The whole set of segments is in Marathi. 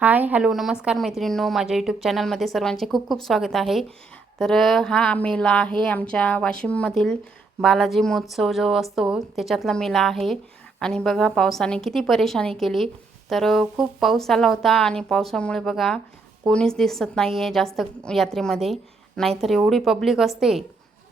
हाय हॅलो नमस्कार मैत्रिणींनो. माझ्या यूट्यूब चॅनलमध्ये सर्वांचे खूप खूप स्वागत आहे. तर हा मेला आहे आमच्या वाशिममधील बालाजी महोत्सव जो असतो त्याच्यातला मेला आहे. आणि बघा पावसाने किती परेशानी केली. तर खूप पाऊस आला होता आणि पावसामुळे बघा कोणीच दिसत नाही आहे जास्त यात्रेमध्ये. नाहीतर एवढी पब्लिक असते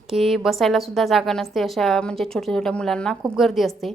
की बसायलासुद्धा जागा नसते. अशा म्हणजे छोट्या छोट्या मुलांना खूप गर्दी असते.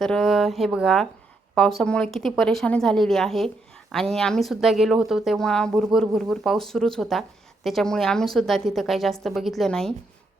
तर हे बघा पावसामुळे किती परेशानी झालेली आहे. आणि आम्हीसुद्धा गेलो होतो तेव्हा भुरभुर भुरभुर पाऊस सुरूच होता. त्याच्यामुळे आम्हीसुद्धा तिथं काही जास्त बघितलं नाही.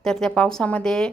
तर त्या पावसामध्ये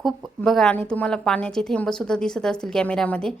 खूप बघा आणि तुम्हाला पाण्याचे थेंबसुद्धा दिसत असतील कॅमेऱ्यामध्ये.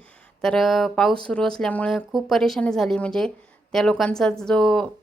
तर पाऊस सुरू असल्यामुळे खूप परेशानी झाली. म्हणजे त्या लोकांचा जो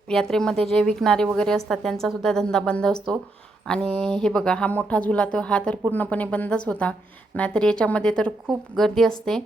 यात्रेमध्ये जे विकणारे वगैरे असतात त्यांचासुद्धा धंदा बंद असतो. आणि हे बघा हा मोठा झुला तो हा तर पूर्णपणे बंदच होता. नाहीतर याच्यामध्ये तर खूप गर्दी असते.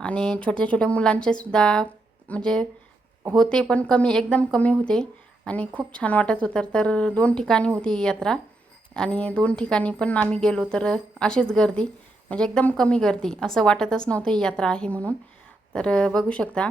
आणि छोट्या छोट्या मुलांचेसुद्धा म्हणजे होते पण कमी एकदम कमी होते. आणि खूप छान वाटत होतं. तर दोन ठिकाणी होती यात्रा. आणि दोन ठिकाणी पण आम्ही गेलो तर अशीच गर्दी. म्हणजे एकदम कमी गर्दी. असं वाटतच नव्हतं ही यात्रा आहे म्हणून. तर बघू शकता.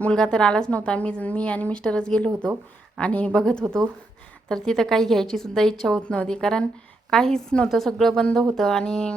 मुलगा तर आलाच नव्हता. मी मी आणि मिस्टरच गेलो होतो आणि बघत होतो. तर तिथं काही घ्यायचीसुद्धा इच्छा होत नव्हती. कारण काहीच नव्हतं. सगळं बंद होतं. आणि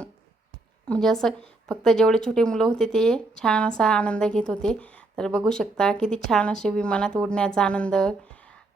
म्हणजे असं फक्त जेवढे छोटे मुलं होते ते छान असा आनंद घेत होते. तर बघू शकता किती छान असे विमानात उडण्याचा आनंद.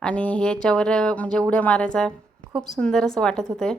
आणि ह्याच्यावर म्हणजे उड्या मारायचा खूप सुंदर असं वाटत होतं.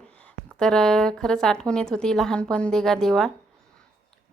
तर खरंच आठवण येत होती लहानपण देगा देवा.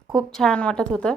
खूप छान वाटत होतं.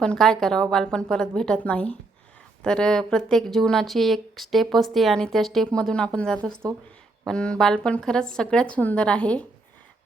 पण काय करावं बालपण परत भेटत नाही. तर प्रत्येक जीवनाची एक स्टेप असते आणि त्या स्टेपमधून आपण जात असतो. पण बालपण खरंच सगळ्यात सुंदर आहे.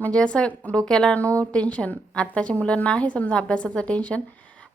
म्हणजे असं डोक्याला नो टेन्शन आत्ताच्या मुलांना आहे समजा अभ्यासाचं टेन्शन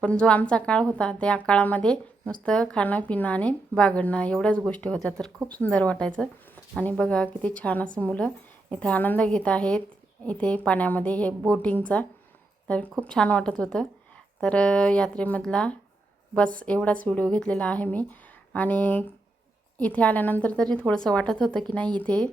पण जो आमचा काळ होता त्या काळामध्ये नुसतं खाणं पिणं आणि बागडणं एवढ्याच गोष्टी होत्या. तर खूप सुंदर वाटायचं. आणि बघा किती छान असं मुलं इथं आनंद घेत आहेत. इथे पाण्यामध्ये हे बोटिंगचा तर खूप छान वाटत होतं. तर यात्रेमधला बस एवढाच व्हिडिओ घेतलेला आहे मी. आणि इथे आल्यानंतर तरी थोडंसं वाटत होतं की नाही इथे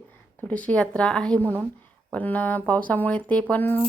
थोडीशी यात्रा आहे म्हणून. पण पावसामुळे ते पण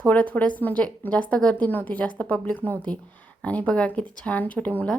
थोडं थोडंच म्हणजे जास्त गर्दी नव्हती जास्त पब्लिक नव्हती. आणि बघा किती छान छोटे मुलं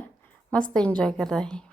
मस्त एन्जॉय करत आहे.